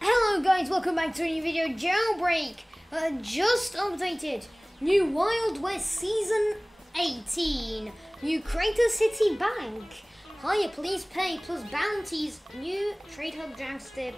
Hello guys, welcome back to a new video. Jailbreak uh, just updated. New Wild West Season 18. New Crater City Bank. Higher police pay plus bounties. New Trade Hub Drag Step.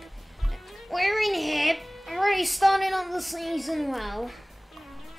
We're in here. Already started on the season well.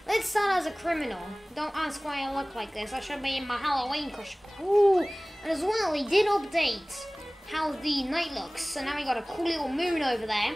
Let's start as a criminal. Don't ask why I look like this. I should be in my Halloween costume. Ooh, and as well, he did update how the night looks. So now we got a cool little moon over there.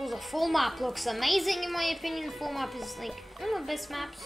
Well, the full map looks amazing in my opinion. The full map is like one of the best maps.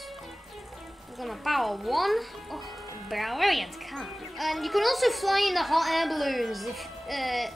We're gonna power one. Oh, brilliant car. And you can also fly in the hot air balloons if, uh,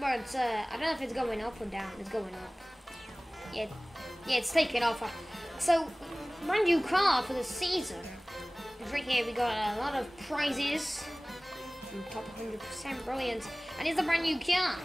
but uh, I don't know if it's going up or down. It's going up. Yeah, yeah, it's taking off. So, brand new car for the season. Right here we got a lot of prizes. Top 100% brilliant. And it's a brand new car.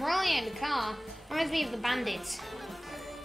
Brilliant car. Reminds me of the bandits.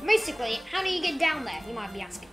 Basically, how do you get down there? You might be asking.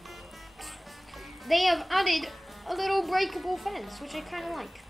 They have added a little breakable fence, which I kind of like.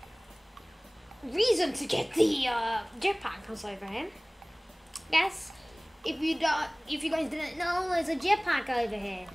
Reason to get the uh, jetpack comes over here. Yes, if you don't, if you guys didn't know, there's a jetpack over here.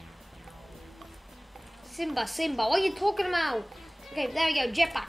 Simba, Simba, what are you talking about? Okay, there we go, jetpack.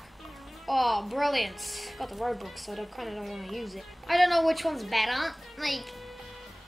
Oh, brilliant. Got the Robux, so I kind of don't want to use it. I don't know which one's better. Like,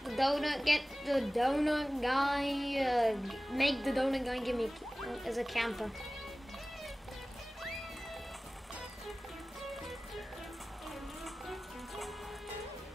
the donut, get the donut guy, uh, make the donut guy give me uh, as a camper.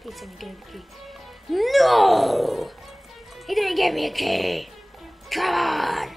Let me get. No! He didn't give me a key. Come on.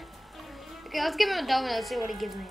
Okay, let's give him a donut. Let's see what he gives me.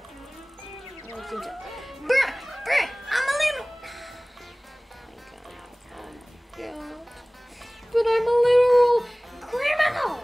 Bruh, bruh, I'm a little. Oh. But I'm a literal criminal.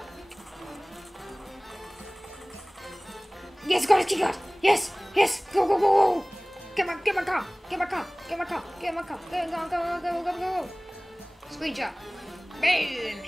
Yes, got it, got it. Yes, yes, go, go, go, go. Get my, get my car, get my car, get my car, get my car. Go, go, go, go, go, go, go. Screenshot. Boom.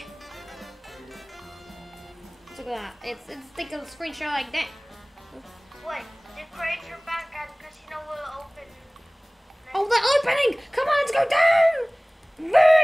Look at that. It's, it's take a screenshot like that. What? The creator back at casino will open. Oh, they're opening! Come on, let's go down!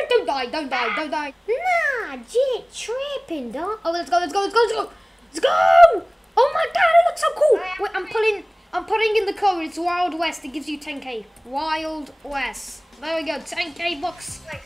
Don't die, don't die, don't die. Nah, jet tripping, dog. Oh, let's go, let's go, let's go, let's go. Let's go! Oh my god, it looks so cool. Wait, I'm pulling, I'm putting in the code. It's Wild West. It gives you 10k. Wild West. There we go, 10k bucks. Wait,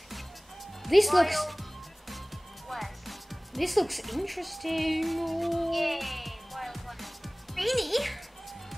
This looks, Wild West. This looks interesting. Yay, West.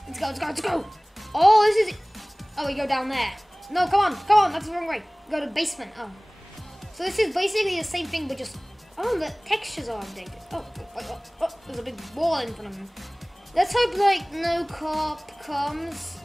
Let's go, let's go, let's go. Oh, this is. Oh, we go down there. No, come on, come on. That's the wrong way. Go to basement. Oh. So this is basically the same thing, but just. Oh, the textures are updated. Oh, oh, oh, oh, there's a big wall in front of me. Let's hope like no cop comes.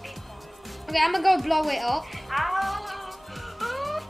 Okay, I'm gonna go blow it up. Ow! Oh,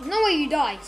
no! No way you died.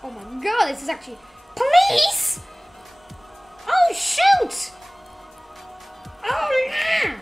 Oh my god, this is actually police! Oh shoot! Oh yeah!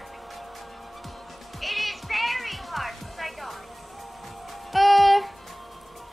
It is very hard because I died. Uh,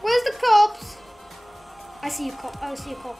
where's the cops? I see a cop. I see a cop.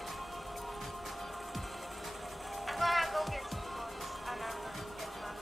I'm gonna go get some coins and I'm gonna get back.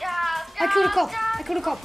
Yeah, I killed a cop. I killed a cop.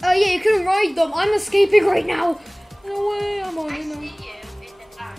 Oh yeah, you can ride them. I'm escaping right now. No way, I'm on I see you in the back.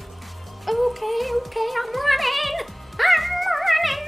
Okay, okay, I'm running. I'm running.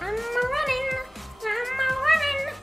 I'm running. I'm running.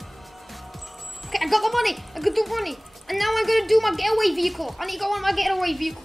Okay, I got the money. I got the money. And now I'm gonna do my getaway vehicle. I need to go on my getaway vehicle.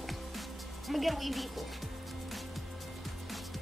My getaway vehicle.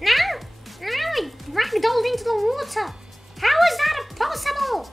Now, now I ragdolled into the water. How is that possible?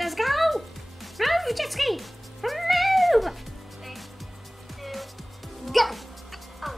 Let's go. Move, jet ski. Move. Three, two, Go. oh.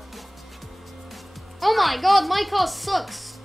Oh my god, my car sucks.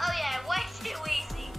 Oh yeah, way too easy.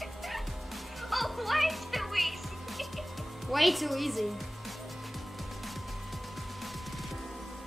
oh, way too easy. Way too easy.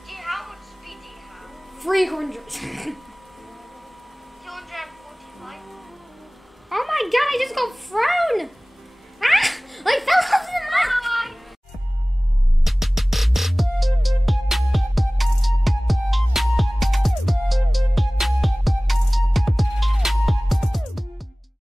Gee, how much speed do you have? 300. my god, I just got thrown!